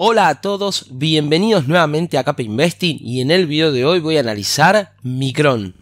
Hola a todos, bienvenidos nuevamente a Capa Investing y en el video de hoy voy a analizar Micron.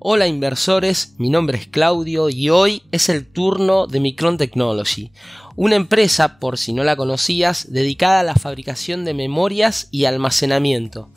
Hola inversores, mi nombre es Claudio y hoy es el turno de Micron Technology, una empresa, por si no la conocías, dedicada a la fabricación de memorias y almacenamiento.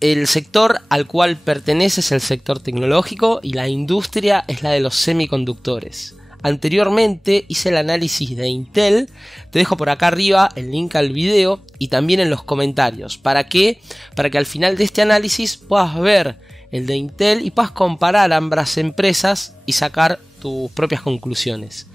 El sector al cual pertenece es el sector tecnológico y la industria es la de los semiconductores. Anteriormente hice el análisis de Intel, te dejo por acá arriba el link al video y también en los comentarios. ¿Para qué? Para que al final de este análisis puedas ver el de Intel y puedas comparar ambas empresas y sacar tus propias conclusiones.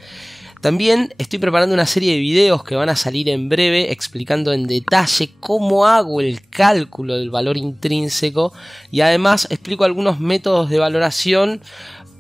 También estoy preparando una serie de videos que van a salir en breve explicando en detalle cómo hago el cálculo del valor intrínseco y además explico algunos métodos de valoración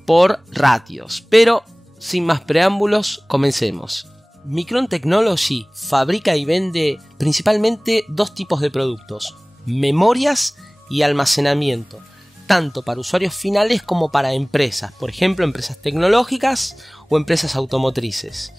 por ratios. Pero sin más preámbulos, comencemos. Micron Technology fabrica y vende principalmente dos tipos de productos, memorias y almacenamiento tanto para usuarios finales como para empresas, por ejemplo empresas tecnológicas o empresas automotrices.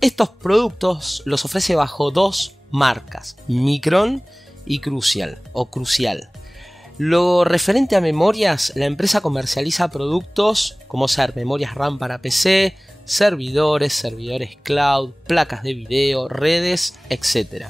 Estos productos los ofrece bajo dos marcas, Micron y Crucial o Crucial. Lo referente a memorias, la empresa comercializa productos como ser memorias RAM para PC, servidores, servidores cloud, placas de video, redes, etc.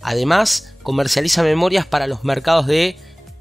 Además, comercializa memorias para los mercados de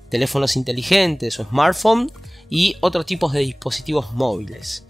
teléfonos inteligentes o smartphones y otros tipos de dispositivos móviles.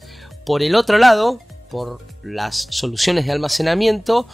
Por el otro lado, por las soluciones de almacenamiento,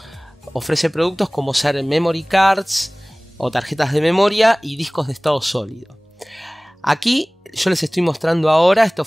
ofrece productos como ser memory cards o tarjetas de memoria y discos de estado sólido. Aquí yo les estoy mostrando ahora, esto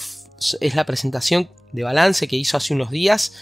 es la presentación de balance que hizo hace unos días.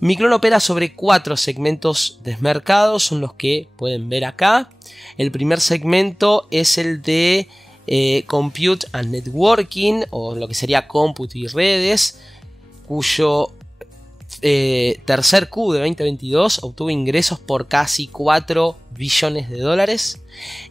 Micron opera sobre cuatro segmentos de mercado, son los que pueden ver acá. El primer segmento es el de eh, Compute and Networking, o lo que sería cómputo y redes, cuyo eh, tercer Q de 2022 obtuvo ingresos por casi 4 billones de dólares.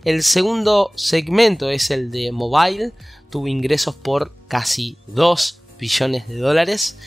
El segundo segmento es el de mobile, tuvo ingresos por casi 2 billones de dólares.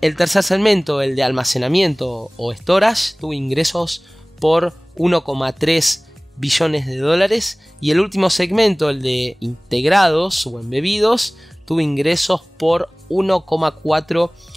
El tercer segmento, el de almacenamiento o storage, tuvo ingresos por 1,3 billones de dólares. Y el último segmento, el de integrados o embebidos, tuvo ingresos por 1,4 billones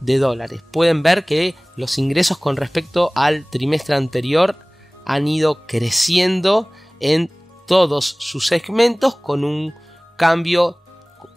de dólares. Pueden ver que los ingresos con respecto al trimestre anterior han ido creciendo en todos sus segmentos con un cambio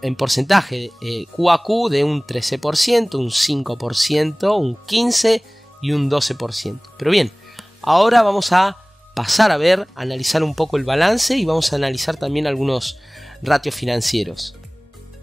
en porcentaje eh, QAQ de un 13%, un 5%, un 15% y un 12%. Pero bien, ahora vamos a pasar a ver, analizar un poco el balance y vamos a analizar también algunos ratios financieros.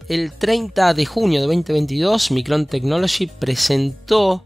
El 30 de junio de 2022, Micron Technology presentó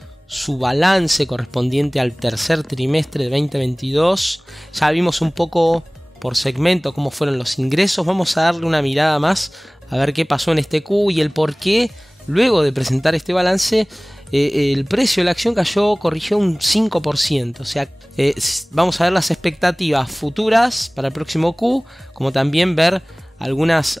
su balance correspondiente al tercer trimestre de 2022. Ya vimos un poco por segmento cómo fueron los ingresos. Vamos a darle una mirada más a ver qué pasó en este Q y el por qué luego de presentar este balance eh, el precio de la acción cayó, corrigió un 5%. O sea, eh, vamos a ver las expectativas futuras para el próximo Q, como también ver algunas,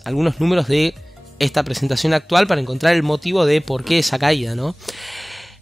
algunos números de esta presentación actual para encontrar el motivo de por qué esa caída, ¿no?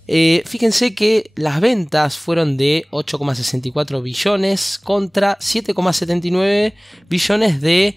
Eh, fíjense que las ventas fueron de 8,64 billones contra 7,79 billones de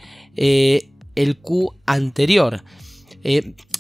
el Q anterior.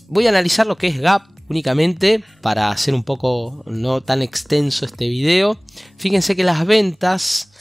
voy a analizar lo que es GAP únicamente para hacer un poco no tan extenso este video. Fíjense que las ventas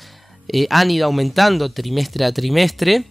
eh, han ido aumentando trimestre a trimestre,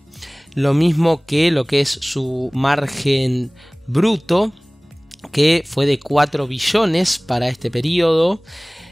lo mismo que lo que es su margen bruto, que fue de 4 billones para este periodo.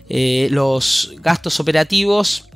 Eh, los gastos operativos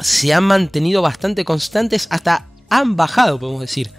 se han mantenido bastante constantes, hasta han bajado, podemos decir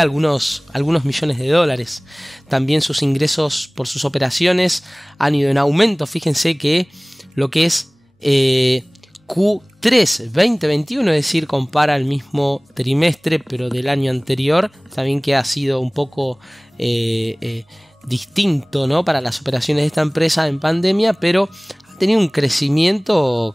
algunos, algunos millones de dólares. También sus ingresos por sus operaciones han ido en aumento. Fíjense que lo que es eh, Q3 2021, es decir, compara el mismo trimestre pero del año anterior, también que ha sido un poco eh, eh, distinto ¿no? para las operaciones de esta empresa en pandemia, pero ha tenido un crecimiento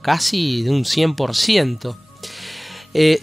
casi de un 100%.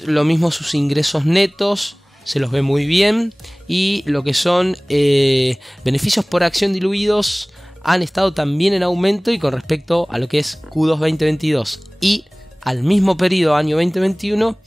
lo mismo sus ingresos netos se los ve muy bien y lo que son eh, beneficios por acción diluidos han estado también en aumento y con respecto a lo que es Q2 2022 y al mismo periodo año 2021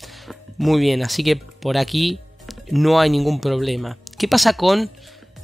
muy bien así que por aquí no hay ningún problema ¿qué pasa con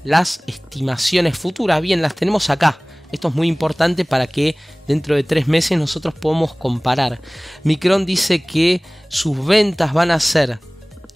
las estimaciones futuras? bien las tenemos acá esto es muy importante para que dentro de tres meses nosotros podamos comparar. Micron dice que sus ventas van a ser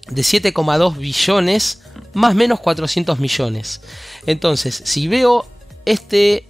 de 7,2 billones más menos 400 millones. Entonces, si veo este,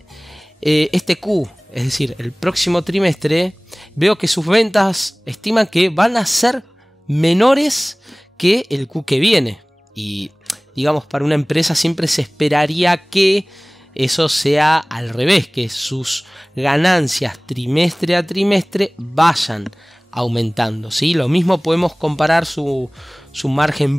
eh, este Q, es decir, el próximo trimestre, veo que sus ventas estiman que van a ser menores que el Q que viene. Y digamos, para una empresa siempre se esperaría que eso sea al revés, que sus ganancias trimestre a trimestre vayan aumentando. ¿sí? Lo mismo podemos comparar su, su margen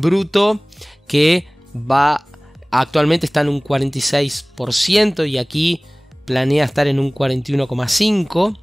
bruto que va actualmente está en un 46% y aquí planea estar en un 41,5%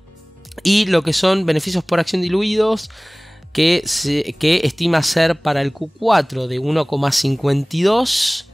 y lo que son beneficios por acción diluidos que, que estima ser para el Q4 de 1,52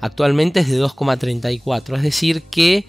actualmente es de 2,34. Es decir, que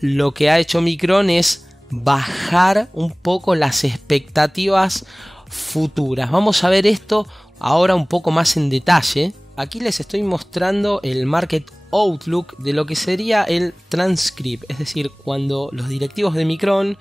lo que ha hecho Micron es bajar un poco las expectativas futuras. Vamos a ver esto ahora un poco más en detalle. Aquí les estoy mostrando el Market Outlook de lo que sería el transcript, es decir, cuando los directivos de Micron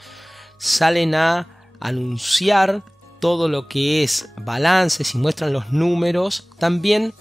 salen a anunciar todo lo que es balances y muestran los números, también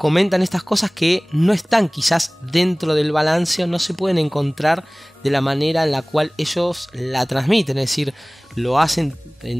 comentan estas cosas que no están quizás dentro del balance o no se pueden encontrar de la manera en la cual ellos la transmiten, es decir, lo hacen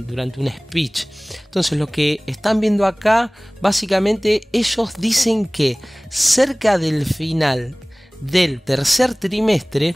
durante un speech. Entonces lo que están viendo acá, básicamente ellos dicen que cerca del final del tercer trimestre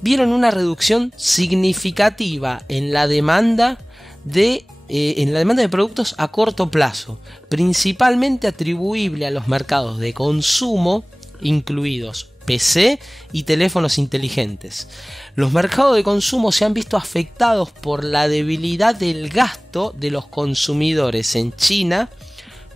vieron una reducción significativa en la demanda de eh, en la demanda de productos a corto plazo, principalmente atribuible a los mercados de consumo, incluidos PC y teléfonos inteligentes. Los mercados de consumo se han visto afectados por la debilidad del gasto de los consumidores en China,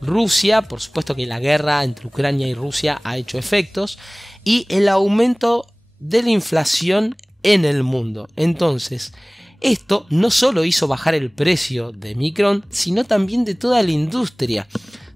Rusia, por supuesto que la guerra entre Ucrania y Rusia ha hecho efectos, y el aumento de la inflación en el mundo. Entonces, esto no solo hizo bajar el precio de Micron, sino también de toda la industria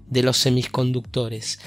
de los semiconductores.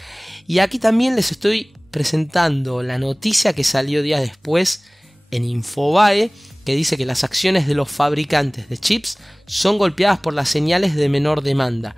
Y aquí también les estoy presentando la noticia que salió días después en Infobae, que dice que las acciones de los fabricantes de chips son golpeadas por las señales de menor demanda.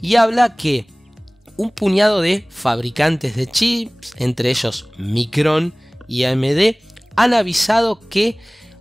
Y habla que un puñado de fabricantes de chips, entre ellos Micron y AMD, han avisado que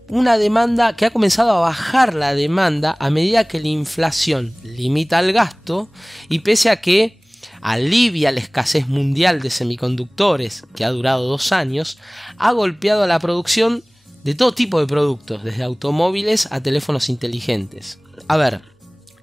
una demanda que ha comenzado a bajar la demanda a medida que la inflación limita el gasto y pese a que alivia la escasez mundial de semiconductores que ha durado dos años, ha golpeado a la producción de todo tipo de productos, desde automóviles a teléfonos inteligentes. A ver,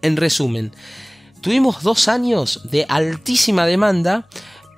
en resumen, tuvimos dos años de altísima demanda,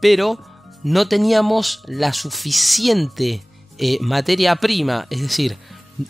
pero no teníamos la suficiente eh, materia prima, es decir,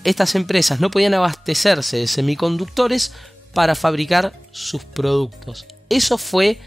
estas empresas no podían abastecerse de semiconductores para fabricar sus productos. Eso fue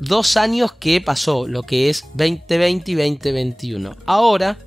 dos años que pasó, lo que es 2020 y 2021. Ahora,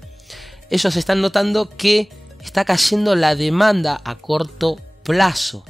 ellos están notando que está cayendo la demanda a corto plazo.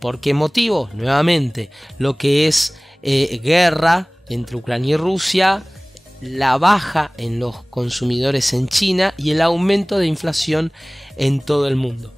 ¿Por qué motivo? Nuevamente, lo que es eh, guerra entre Ucrania y Rusia, la baja en los consumidores en China y el aumento de inflación en todo el mundo.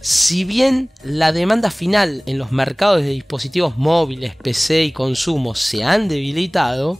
Si bien la demanda final en los mercados de dispositivos móviles, PC y consumo se han debilitado,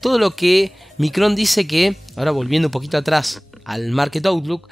todo lo que Micron dice que, ahora volviendo un poquito atrás al Market Outlook,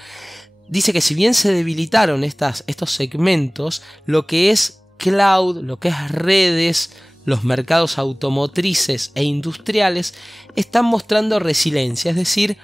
dice que si bien se debilitaron estas, estos segmentos, lo que es cloud, lo que es redes, los mercados automotrices e industriales están mostrando resiliencia, es decir,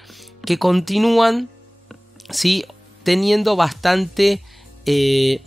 que continúan ¿sí? teniendo bastante eh,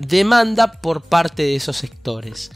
demanda por parte de esos sectores.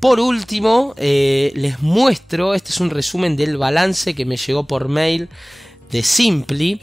Por último, eh, les muestro, este es un resumen del balance que me llegó por mail de Simply.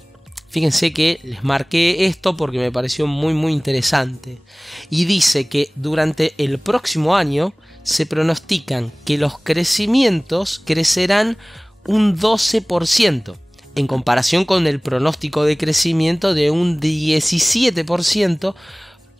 Fíjense que les marqué esto porque me pareció muy muy interesante. Y dice que durante el próximo año se pronostican que los crecimientos crecerán un 12% en comparación con el pronóstico de crecimiento de un 17%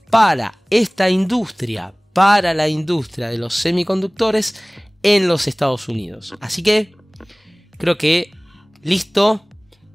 para esta industria, para la industria de los semiconductores en los Estados Unidos. Así que creo que listo.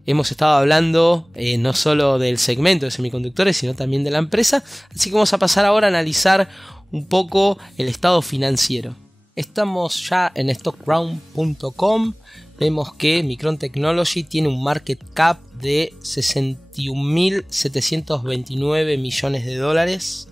Hemos estado hablando eh, no solo del segmento de semiconductores, sino también de la empresa. Así que vamos a pasar ahora a analizar un poco el estado financiero. Estamos ya en stockground.com. Vemos que Micron Technology tiene un market cap de 61.729 millones de dólares.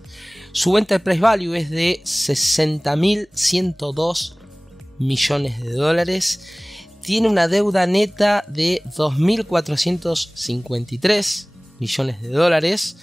Su enterprise value es de 60.102 millones de dólares. Tiene una deuda neta de 2.453 millones de dólares.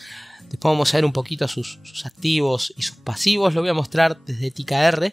Después vamos a ver un poquito sus, activos y sus pasivos. Lo voy a mostrar desde TKR.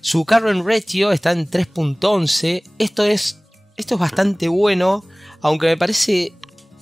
Su current ratio está en 3.11. Esto es, esto es bastante bueno. Aunque me parece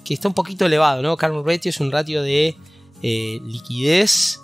que está un poquito elevado. ¿no? Current ratio es un ratio de eh, liquidez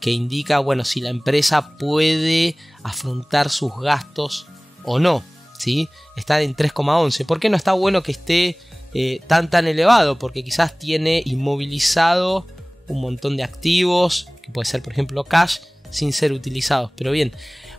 que indica, bueno, si la empresa puede afrontar sus gastos o no, ¿sí? Está en 3,11. ¿Por qué no está bueno que esté eh, tan tan elevado? Porque quizás tiene inmovilizado un montón de activos, que puede ser por ejemplo cash, sin ser utilizados. Pero bien,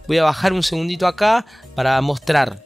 voy a bajar un segundito acá para mostrar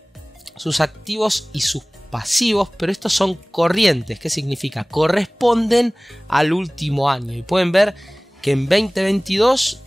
sus activos y sus pasivos, pero estos son corrientes. ¿Qué significa? Corresponden al último año. Y pueden ver que en 2022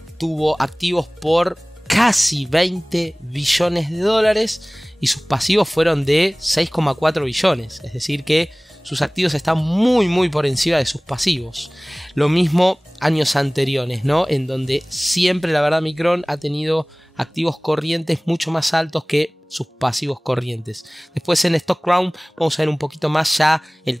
tuvo activos por casi 20 billones de dólares y sus pasivos fueron de 6,4 billones. Es decir, que sus activos están muy muy por encima de sus pasivos. Lo mismo años anteriores, ¿no? En donde siempre la verdad Micron ha tenido activos corrientes mucho más altos que sus pasivos corrientes. Después en Stock Crown vamos a ver un poquito más ya el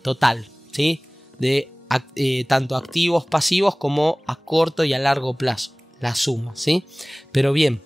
total, ¿sí? De eh, tanto activos pasivos como a corto y a largo plazo. La suma, ¿sí? Pero bien,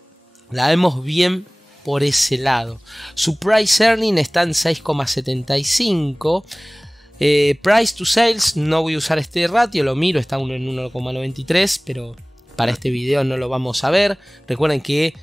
la vemos bien por ese lado. Su price earning está en 6,75. Eh, price to sales, no voy a usar este ratio, lo miro, está en 1,93, pero para este video no lo vamos a ver. Recuerden que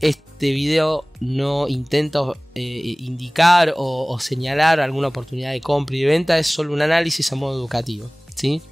este video no intento eh, indicar o, señalar alguna oportunidad de compra y de venta, es solo un análisis a modo educativo. ¿sí?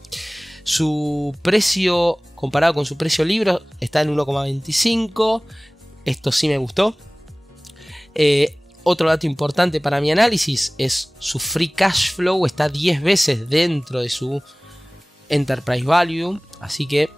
Su precio comparado con su precio libro está en 1,25. Esto sí me gustó. Eh, otro dato importante para mi análisis es su free cash flow está 10 veces dentro de su enterprise value. Así que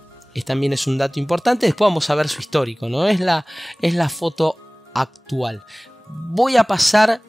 también es un dato importante. Después vamos a ver su histórico, ¿no? Es la, es la foto actual. Voy a pasar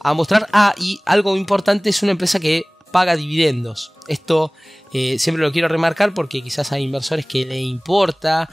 a mostrar. Ah, y algo importante es una empresa que paga dividendos. Esto eh, siempre lo quiero remarcar porque quizás hay inversores que le importa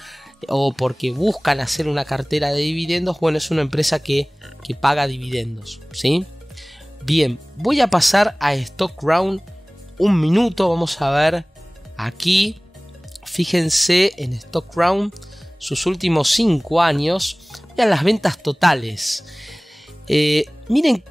o porque buscan hacer una cartera de dividendos. Bueno, es una empresa que, que paga dividendos. ¿sí? Bien, voy a pasar a Stock Round un minuto. Vamos a ver aquí Fíjense en Stock Round sus últimos 5 años. Vean las ventas totales. Eh, miren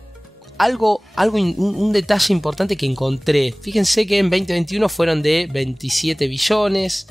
algo, algo un, detalle importante que encontré. Fíjense que en 2021 fueron de 27 billones.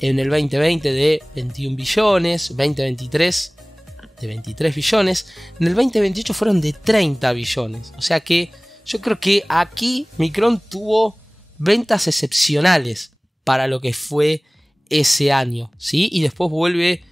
En el 2020 de 21 billones. 2023 de 23 billones. En el 2028 fueron de 30 billones. O sea que yo creo que aquí Micron tuvo ventas excepcionales para lo que fue ese año, ¿sí? Y después vuelve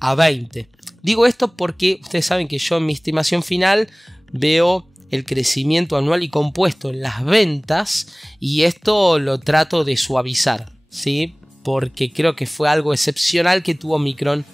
a 20. Digo esto porque ustedes saben que yo en mi estimación final veo el crecimiento anual y compuesto en las ventas y esto lo trato de suavizar, ¿sí? Porque creo que fue algo excepcional que tuvo Micron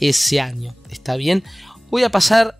ese año, ¿está bien? Voy a pasar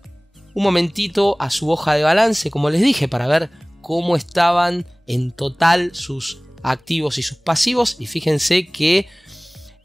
un momentito a su hoja de balance, como les dije, para ver cómo estaban en total sus activos y sus pasivos y fíjense que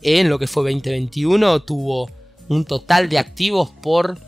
en lo que fue 2021 tuvo un total de activos por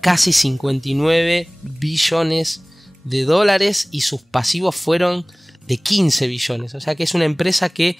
casi 59 billones de dólares y sus pasivos fueron de 15 billones. O sea que es una empresa que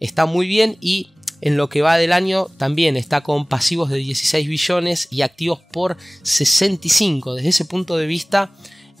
está muy bien y en lo que va del año también está con pasivos de 16 billones y activos por 65. Desde ese punto de vista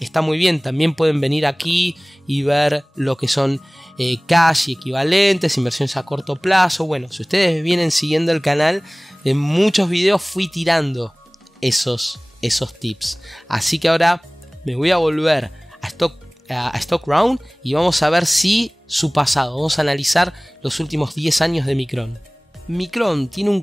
está muy bien. También pueden venir aquí y ver lo que son eh, cash y equivalentes, inversiones a corto plazo. Bueno, si ustedes vienen siguiendo el canal, en muchos videos fui tirando esos, esos tips. Así que ahora me voy a volver a Stock, a Stock Round y vamos a ver si su pasado. Vamos a analizar los últimos 10 años de Micron. Micron tiene un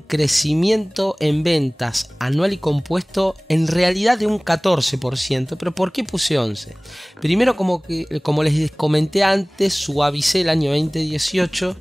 crecimiento en ventas anual y compuesto en realidad de un 14%, pero ¿por qué puse 11? Primero como, que, como les comenté antes, suavicé el año 2018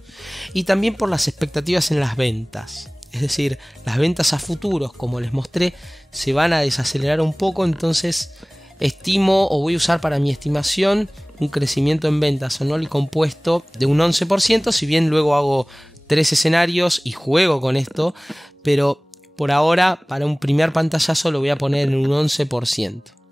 y también por las expectativas en las ventas. Es decir, las ventas a futuros, como les mostré, se van a desacelerar un poco, entonces estimo o voy a usar para mi estimación un crecimiento en ventas anual y compuesto de un 11%, si bien luego hago tres escenarios y juego con esto, pero por ahora para un primer pantallazo lo voy a poner en un 11%.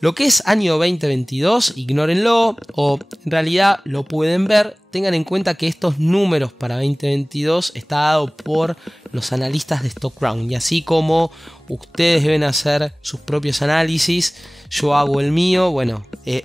Lo que es año 2022, ignórenlo o en realidad lo pueden ver. Tengan en cuenta que estos números para 2022 está dado por los analistas de StockRound y así como ustedes deben hacer sus propios análisis, yo hago el mío. Bueno, eh,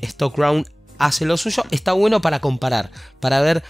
hace lo suyo. Está bueno para comparar, para ver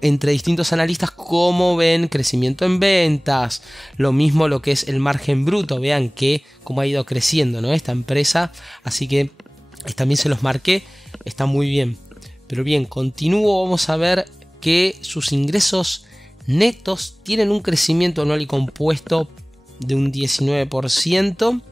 entre distintos analistas cómo ven crecimiento en ventas, lo mismo lo que es el margen bruto, vean que cómo ha ido creciendo ¿no? esta empresa, así que también se los marqué, está muy bien. Pero bien, continúo, vamos a ver que sus ingresos netos tienen un crecimiento anual y compuesto de un 19%.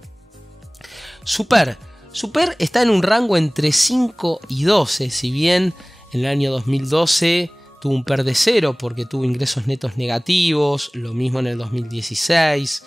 Super, Super está en un rango entre 5 y 12, si bien en el año 2012 tuvo un PER de cero porque tuvo ingresos netos negativos, lo mismo en el 2016.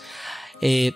Eh,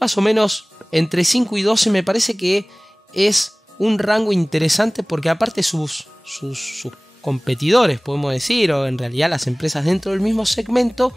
más o menos entre 5 y 12 me parece que es un rango interesante porque aparte sus, sus, competidores, podemos decir, o en realidad las empresas dentro del mismo segmento,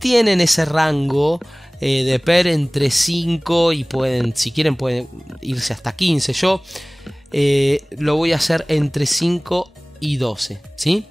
tienen ese rango eh, de PER entre 5 y pueden, si quieren, pueden irse hasta 15. Yo eh, lo voy a hacer entre 5 y 12, ¿sí?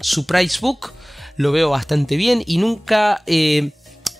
Su price book lo veo bastante bien y nunca... Eh,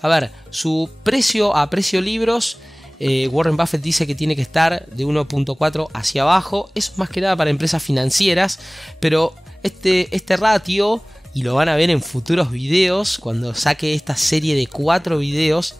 a ver, su precio a precio libros... Eh, Warren Buffett dice que tiene que estar de 1.4 hacia abajo. Eso es más que nada para empresas financieras. Pero este, este ratio, y lo van a ver en futuros videos, cuando saque esta serie de 4 videos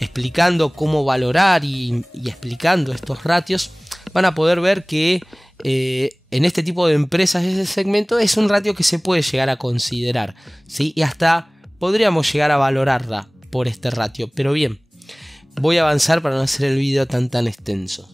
explicando cómo valorar y, y explicando estos ratios, van a poder ver que eh, en este tipo de empresas, ese segmento, es un ratio que se puede llegar a considerar. ¿sí? Y hasta podríamos llegar a valorarla por este ratio. Pero bien, voy a avanzar para no hacer el video tan tan extenso.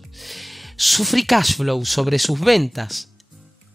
Su free cash flow sobre sus ventas.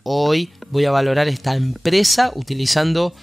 Hoy voy a valorar esta empresa utilizando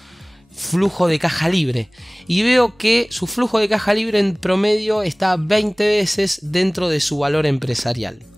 flujo de caja libre. Y veo que su flujo de caja libre en promedio está 20 veces dentro de su valor empresarial.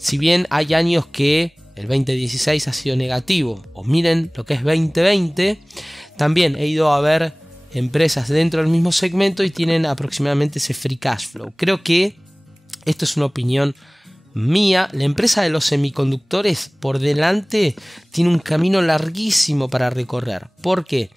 Si bien hay años que el 2016 ha sido negativo, o miren lo que es 2020, también he ido a ver empresas dentro del mismo segmento y tienen aproximadamente ese free cash flow. Creo que esto es una opinión mía, la empresa de los semiconductores por delante tiene un camino larguísimo para recorrer. ¿Por qué?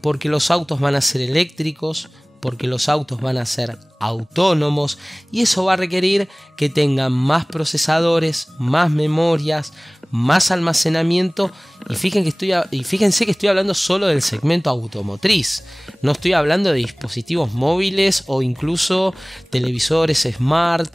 Porque los autos van a ser eléctricos, porque los autos van a ser autónomos y eso va a requerir que tengan más procesadores, más memorias, más almacenamiento. Y, fíjense que estoy, que estoy hablando solo del segmento automotriz, no estoy hablando de dispositivos móviles o incluso televisores smart,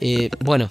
eh, bueno,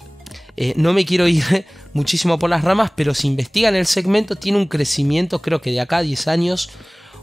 eh, no me quiero ir muchísimo por las ramas, pero si investigan el segmento tiene un crecimiento creo que de acá a 10 años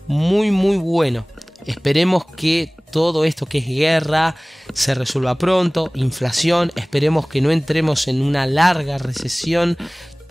muy muy bueno. Esperemos que todo esto que es guerra se resuelva pronto, inflación, esperemos que no entremos en una larga recesión.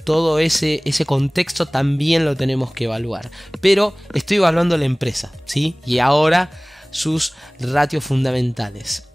Todo ese, ese contexto también lo tenemos que evaluar. Pero estoy evaluando la empresa, ¿sí? Y ahora sus ratios fundamentales.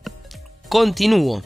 Continúo.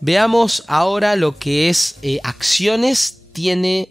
Veamos ahora lo que es eh, acciones. Tiene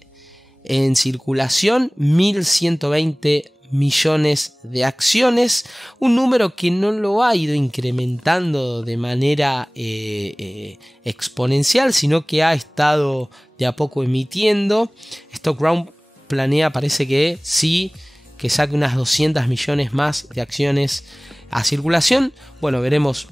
en circulación 1120 millones de acciones, un número que no lo ha ido incrementando de manera eh, eh, exponencial, sino que ha estado de a poco emitiendo. StockRound planea, parece que sí, que saque unas 200 millones más de acciones a circulación. Bueno, veremos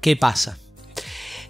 qué pasa.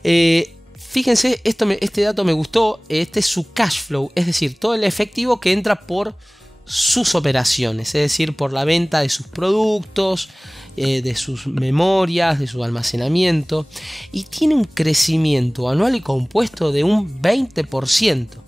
Eh, Fíjense, este dato me gustó, este es su cash flow, es decir, todo el efectivo que entra por sus operaciones, es decir, por la venta de sus productos, eh, de sus memorias, de su almacenamiento, y tiene un crecimiento anual y compuesto de un 20%.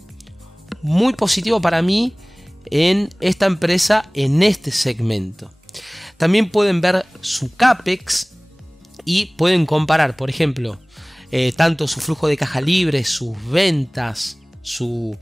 Muy positivo para mí en esta empresa, en este segmento. También pueden ver su CAPEX y pueden comparar, por ejemplo, eh, tanto su flujo de caja libre, sus ventas, su,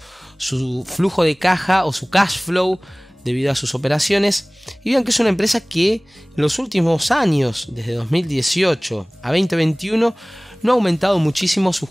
flujo de caja o su cash flow debido a sus operaciones y vean que es una empresa que en los últimos años, desde 2018 a 2021, no ha aumentado muchísimo sus,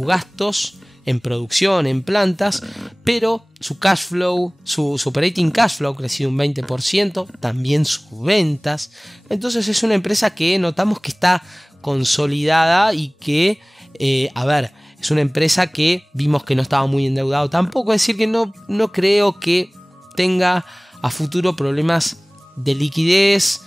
gastos en producción, en plantas, pero su cash flow, su, operating cash flow ha crecido un 20%, también sus ventas. Entonces es una empresa que notamos que está consolidada y que, eh, a ver, es una empresa que vimos que no estaba muy endeudado tampoco, es decir, que no, no creo que tenga a futuro problemas de liquidez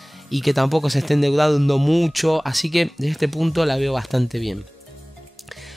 y que tampoco se esté endeudando mucho, así que desde este punto la veo bastante bien.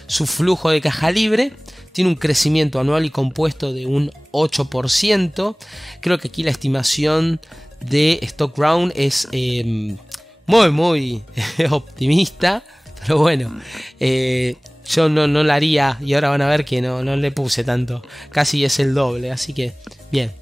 Su flujo de caja libre tiene un crecimiento anual y compuesto de un 8%. Creo que aquí la estimación de Stock Round es em, muy, muy optimista. Pero bueno, eh, yo no, no la haría y ahora van a ver que no, no le puse tanto. Casi es el doble, así que bien.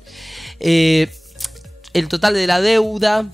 Eh, el total de la deuda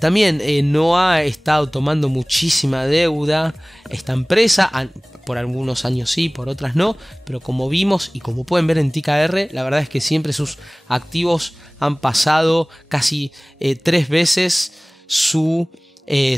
también eh, no ha estado tomando muchísima deuda esta empresa. Por algunos años sí, por otras no. Pero como vimos y como pueden ver en TKR, la verdad es que siempre sus activos han pasado casi eh, tres veces su,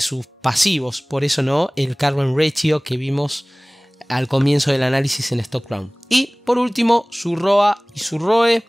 sus pasivos. Por eso no, el carbon ratio que vimos al comienzo del análisis en Stock Round. Y por último, su ROA y su ROE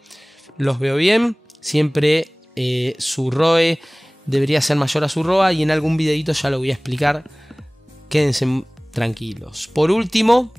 los veo bien. Siempre eh, su ROE debería ser mayor a su ROA y en algún videito ya lo voy a explicar. Quédense tranquilos. Por último,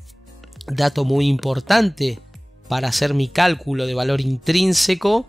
dato muy importante para hacer mi cálculo de valor intrínseco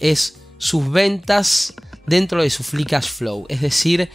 es sus ventas dentro de su free cash flow. Es decir,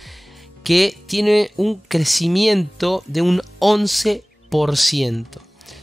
que tiene un crecimiento de un 11%.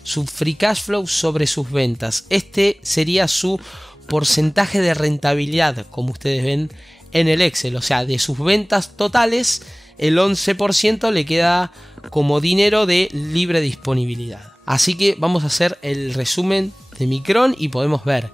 Su free cash flow sobre sus ventas. Este sería su porcentaje de rentabilidad, como ustedes ven en el Excel. O sea, de sus ventas totales, el 11% le queda como dinero de libre disponibilidad. Así que vamos a hacer el resumen de Micron y podemos ver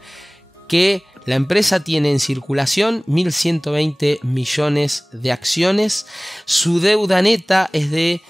que la empresa tiene en circulación 1.120 millones de acciones. Su deuda neta es de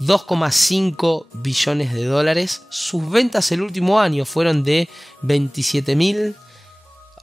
2,5 billones de dólares. Sus ventas el último año fueron de 27.000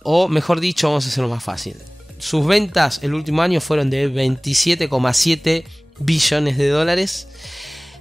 o mejor dicho, vamos a hacerlo más fácil. Sus ventas el último año fueron de 27,7 billones de dólares.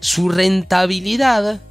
Su rentabilidad,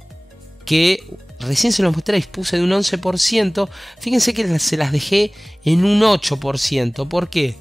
que recién se los mostré, dispuse de un 11%. Fíjense que se las dejé en un 8%. ¿Por qué?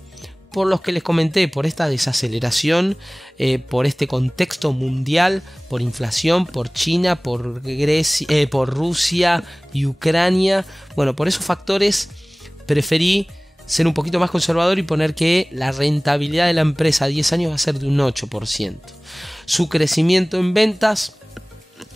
Por los que les comenté, por esta desaceleración, eh, por este contexto mundial, por inflación, por China, por, Grecia, eh, por Rusia y Ucrania. Bueno, por esos factores preferí ser un poquito más conservador y poner que la rentabilidad de la empresa a 10 años va a ser de un 8%. Su crecimiento en ventas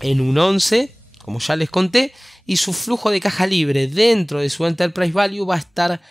en un 11%, como ya les conté, y su flujo de caja libre dentro de su enterprise value va a estar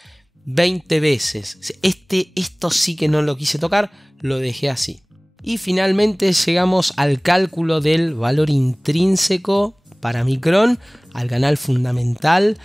20 veces. Este, esto sí que no lo quise tocar, lo dejé así. Y finalmente llegamos al cálculo del valor intrínseco para Micron, al canal fundamental,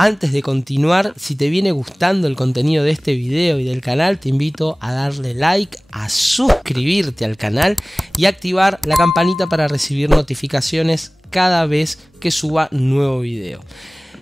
antes de continuar, si te viene gustando el contenido de este video y del canal, te invito a darle like, a suscribirte al canal y activar la campanita para recibir notificaciones cada vez que suba nuevo video.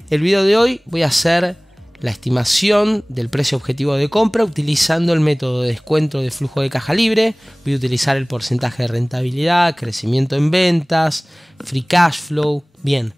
El video de hoy voy a hacer la estimación del precio objetivo de compra utilizando el método de descuento de flujo de caja libre. Voy a utilizar el porcentaje de rentabilidad, crecimiento en ventas, free cash flow. Bien,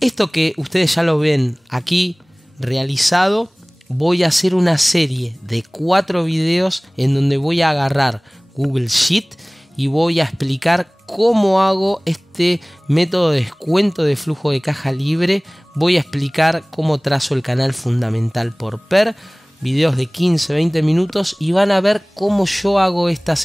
esto que ustedes ya lo ven aquí realizado, voy a hacer una serie de cuatro videos en donde voy a agarrar Google Sheet y voy a explicar cómo hago este método de descuento de flujo de caja libre. Voy a explicar cómo trazo el canal fundamental por PER. Videos de 15-20 minutos y van a ver cómo yo hago estas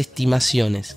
estimaciones.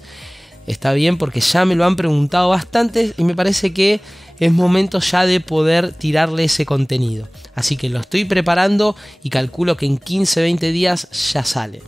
está bien porque ya me lo han preguntado bastante y me parece que es momento ya de poder tirarle ese contenido. Así que lo estoy preparando y calculo que en 15-20 días ya sale.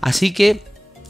Así que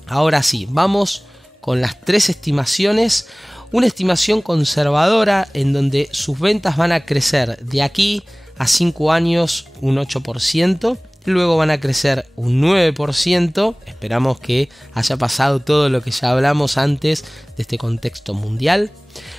ahora sí, vamos con las tres estimaciones. Una estimación conservadora en donde sus ventas van a crecer de aquí a 5 años un 8% luego van a crecer un 9%, esperamos que haya pasado todo lo que ya hablamos antes de este contexto mundial.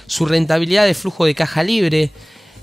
Su rentabilidad de flujo de caja libre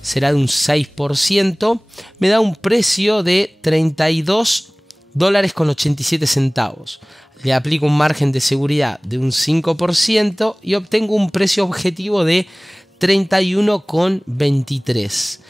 será de un 6%, me da un precio de 32 dólares con 87 centavos. Le aplico un margen de seguridad de un 5% y obtengo un precio objetivo de 31,23.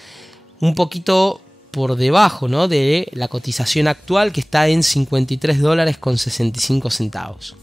Un poquito por debajo ¿no? de la cotización actual que está en 53 dólares con 65 centavos.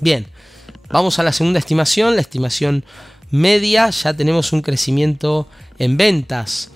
Bien, vamos a la segunda estimación, la estimación media, ya tenemos un crecimiento en ventas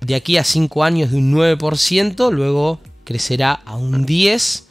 de aquí a 5 años de un 9%, luego crecerá a un 10%,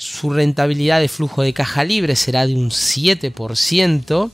su rentabilidad de flujo de caja libre será de un 7%,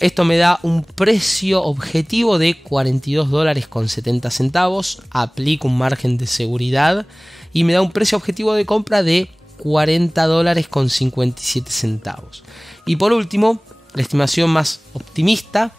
esto me da un precio objetivo de 42 dólares con 70 centavos. Aplico un margen de seguridad y me da un precio objetivo de compra de 40 dólares con 57 centavos. Y por último, la estimación más optimista,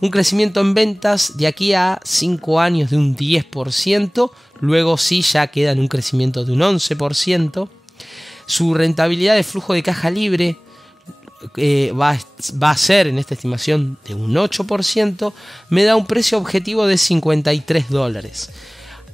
un crecimiento en ventas de aquí a 5 años de un 10%, luego sí ya queda en un crecimiento de un 11%. Su rentabilidad de flujo de caja libre eh, va, a ser en esta estimación de un 8%, me da un precio objetivo de 53 dólares.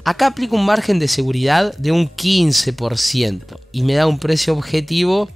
Acá aplico un margen de seguridad de un 15% y me da un precio objetivo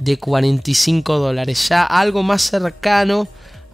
de 45 dólares, ya algo más cercano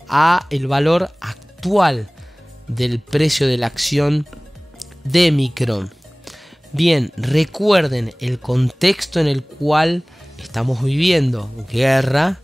a el valor actual del precio de la acción de Micron. Bien, recuerden el contexto en el cual estamos viviendo, guerra,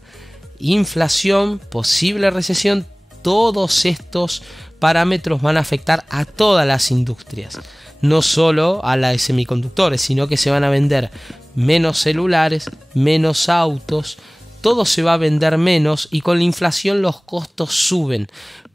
inflación, posible recesión, todos estos parámetros van a afectar a todas las industrias, no solo a la de semiconductores, sino que se van a vender menos celulares, menos autos, todo se va a vender menos y con la inflación los costos suben.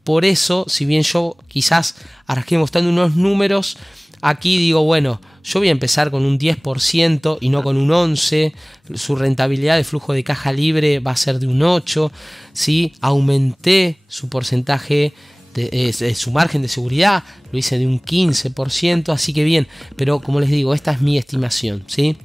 Por eso, si bien yo quizás estoy mostrando unos números, aquí digo, bueno, yo voy a empezar con un 10% y no con un 11%. Su rentabilidad de flujo de caja libre va a ser de un 8%. ¿sí? Aumenté su porcentaje de, su margen de seguridad, lo hice de un 15%, así que bien, pero como les digo, esta es mi estimación, ¿sí?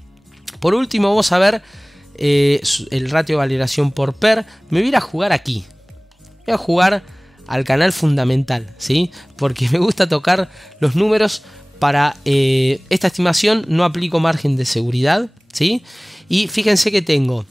Por último, vamos a ver eh, el ratio de valoración por PER. Me voy a ir a jugar aquí. Voy a jugar al canal fundamental, ¿sí? Porque me gusta tocar los números para eh, esta estimación no aplico margen de seguridad, ¿sí? Y fíjense que tengo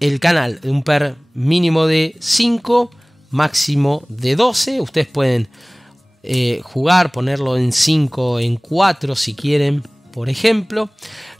el canal de un PER mínimo de 5, máximo de 12. Ustedes pueden eh, jugar, ponerlo en 5, en 4 si quieren, por ejemplo.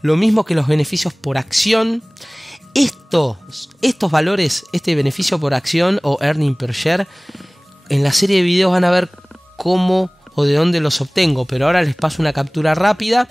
Lo mismo que los beneficios por acción. Estos, estos valores, este beneficio por acción o earning per share, en la serie de videos van a ver cómo o de dónde los obtengo, pero ahora les paso una captura rápida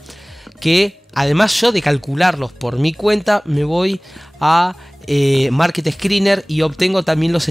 que además yo de calcularlos por mi cuenta me voy a eh, Market Screener y obtengo también las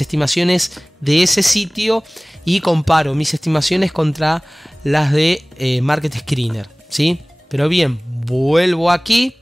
estimaciones de ese sitio y comparo mis estimaciones contra las de eh, Market Screener. ¿sí? Pero bien, vuelvo aquí.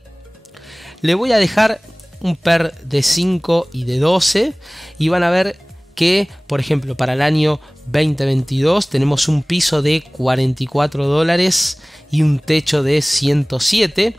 Le voy a dejar un PER de 5 y de 12 y van a ver que, por ejemplo, para el año 2022 tenemos un piso de 44 dólares y un techo de 107.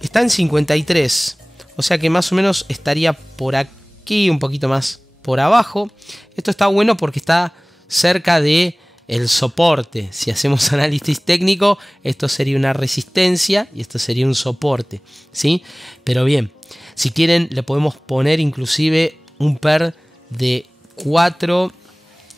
Está en 53, o sea que más o menos estaría por aquí, un poquito más por abajo. Esto está bueno porque está cerca de el soporte. Si hacemos análisis técnico, esto sería una resistencia y esto sería un soporte, ¿sí? Pero bien, si quieren le podemos poner inclusive un PER de 4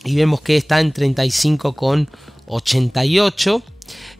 y vemos que está en 35,88.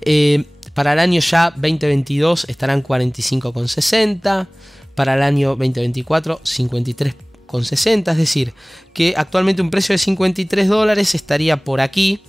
Eh, para el año ya 2022 estarán 45,60. Para el año 2024 53,60. Es decir, que actualmente un precio de 53 dólares estaría por aquí.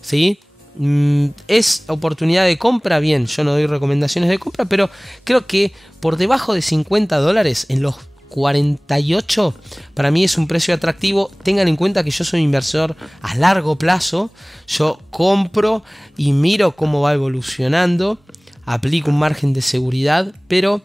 ¿sí? Mm, ¿Es oportunidad de compra? Bien, yo no doy recomendaciones de compra, pero creo que por debajo de 50 dólares en los 148 para mí es un precio atractivo. Tengan en cuenta que yo soy inversor a largo plazo. Yo compro y miro cómo va evolucionando. Aplico un margen de seguridad, pero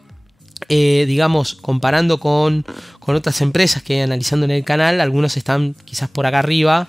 eh, digamos, comparando con, otras empresas que analizando en el canal, algunos están quizás por acá arriba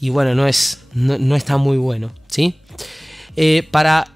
y bueno, no, es, no, está muy bueno, ¿sí? Eh, para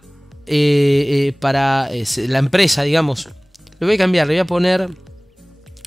eh, para la empresa, digamos, le voy a cambiar, le voy a poner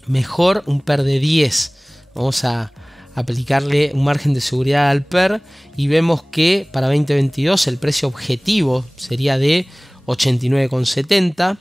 mejor un PER de 10. Vamos a aplicarle un margen de seguridad al PER y vemos que para 2022 el precio objetivo sería de 89,70.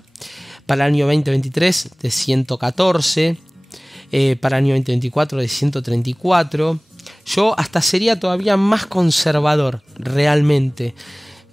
Para el año 2023 de 114. Eh, para el año 2024 de 134. Yo hasta sería todavía más conservador realmente.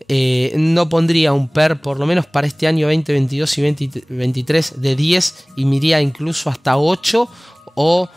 Eh, no pondría un PER por lo menos para este año 2022 y 2023 de 10 y miría incluso hasta 8 o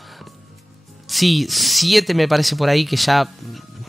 sí, 7 me parece por ahí que ya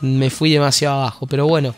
me fui demasiado abajo. Pero bueno,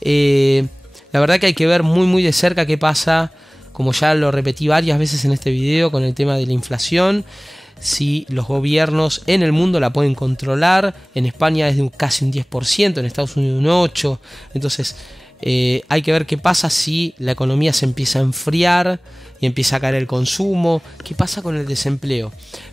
eh, la verdad que hay que ver muy muy de cerca qué pasa, como ya lo repetí varias veces en este video con el tema de la inflación si los gobiernos en el mundo la pueden controlar. En España es de casi un 10%, en Estados Unidos un 8%. Entonces eh, hay que ver qué pasa si la economía se empieza a enfriar y empieza a caer el consumo. ¿Qué pasa con el desempleo?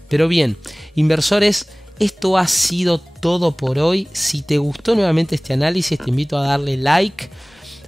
Pero bien, inversores, esto ha sido todo por hoy. Si te gustó nuevamente este análisis, te invito a darle like,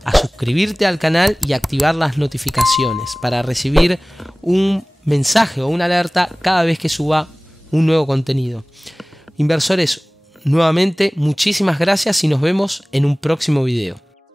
a suscribirte al canal y activar las notificaciones para recibir un mensaje o una alerta cada vez que suba un nuevo contenido. Inversores, nuevamente muchísimas gracias y nos vemos en un próximo video.